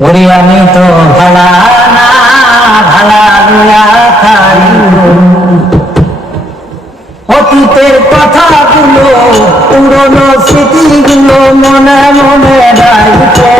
আমি তো ভালা না, ভালা খাই অতীতের কথাগুলো, পুরনো মনে মনে রাখো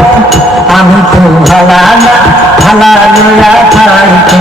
আমি তো ভালা না, ভালা লইয়া খাইতো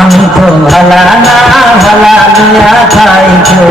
আমি তো ভালা না, ভালা লইয়া খাইতো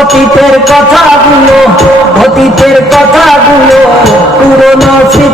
অতীতের কথাগুলো অতীতের কথাগুলো পুরনো মনে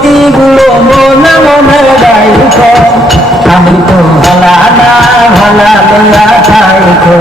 আমি তো ভালা না ভালা লইয়া খাইতো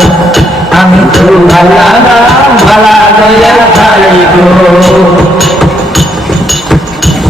আমি তো ভালা না ভালা লইয়া খাইতো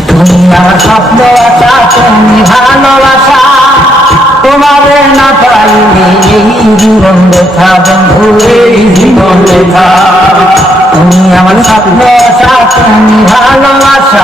তুমি আমার স্বপ্ন আশা তুমি ভালোবাসা তোমারে না পাইলে এই জীবন দেখা বন্ধু এই জীবন দেখা তুমি আমার স্বপ্ন আশা তুমি ভালোবাসা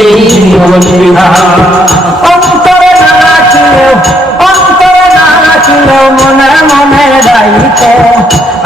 এই জীবন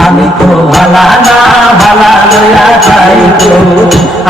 আমি তো ভালা না ভালা লইয়া চাইত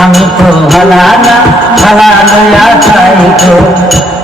আমি তো ভালা না ভালা লইয়া চাইত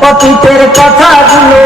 অতীতের কথাগুলো,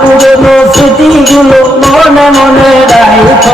পুরনো স্মৃতিগুলো মনে মনে রাইত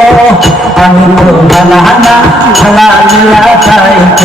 আমি তো ভালা না, ভালা লইয়া চাইত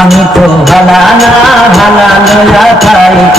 আমি তো ভালা না ভালা লইয়া চাইত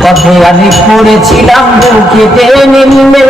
পথে আমি পড়েছিলাম বুকে টেনে নিয়ে,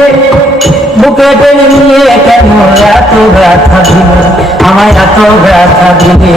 বুকে টেনে নিয়ে কেন এত ব্যথা দিবে আমায় এত ব্যথা দিবে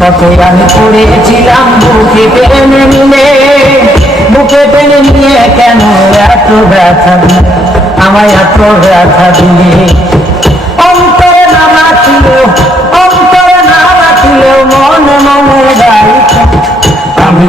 পথে আমি পড়েছিলাম বুকে টেনে নিয়ে, বুকে টেনে নিয়ে কেন এত ব্যথা দিবে আমায় এত ব্যথা দিবে অন্তরে না রাখিলেও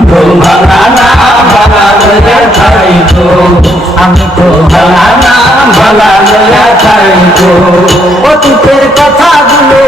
তো ভালা ভালা লইয়া খাইতো আমি তো ভালা না ভালা লইয়া খাইতো অতীতের কথাগুলো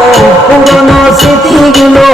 পুরনো স্মৃতিগুলো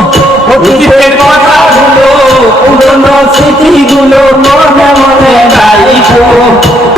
অতীতের কথাগুলো পুরনো স্মৃতিগুলো মনে মনে গাইতো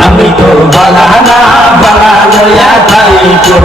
আমি তো ভালা না ভালা লইয়া খাইতো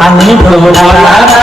আমি তো ভালা না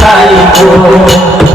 খাইতো মাহাবুবে বলে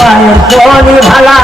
মায়ের পরি ভালা।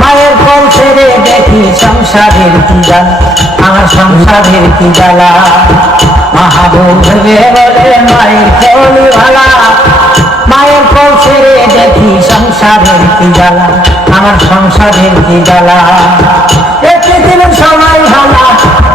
মায়ের পর ছেড়ে দেখি সংসারের কি জ্বালা আমার সংসারের কি জ্বালা। মাহাবুবে বলে মায়ের পরি ভালা। মায়ের পর ছেড়ে দেখি সংসারের কি জ্বালা, আমার সংসারের কি জ্বালা। এ পৃথিবীর সবাই ভালা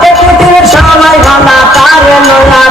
এ পৃথিবীর সবাই ভালা, তার লোলা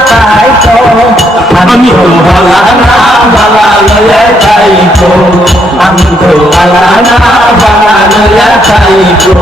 আমি তো ভালা না ভালা লয়া চাইতো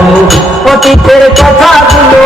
অতীতের কথাগুলো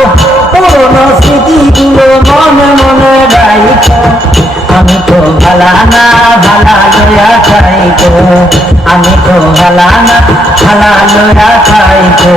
পুরনো স্মৃতিগুলো মনে মনে রাইতো আমি তো ভালা না ভালা লয়া চাইতো আমি তো ভালা না ভালা লয়া চাইতো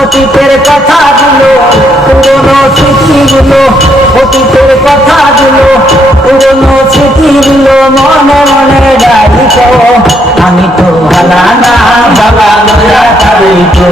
অতীতের কথাগুলো পুরনো স্মৃতিগুলো অতীতের কথাগুলো পুরনো স্মৃতিগুলো মনে মনে রাইতো আমি তো ভালা না ভালা লয়া চাইতো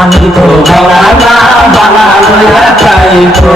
আমি তো ভালা না ভালা লয়া চাইতো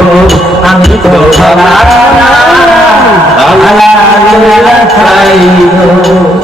আমি তো ভালা না লয়া চাইতো